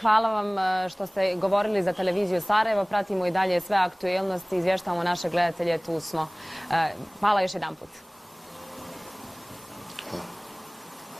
hvala vam e, što ste govorili za televiziju Sarajevo. Pratimo i dalje sve aktuelnosti, izvještavamo naše gledatelje, tu smo. E, hvala još jedan put.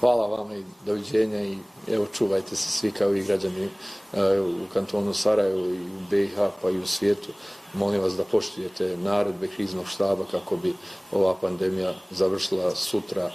Hvala vam i doviđenja i evo čuvajte se svi kao i građani e, u kantonu Sarajevo i u BiH pa i u svijetu. Molim vas da poštujete naredbe kriznog štaba kako bi ova pandemija završila sutra,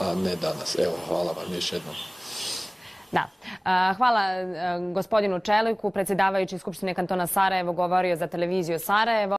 a ne danas. Evo, hvala vam još jednom. Da. Hvala e, gospodinu Čeliku, predsjedavajući Skupštine kantona Sarajevo, govorio za televiziju Sarajevo.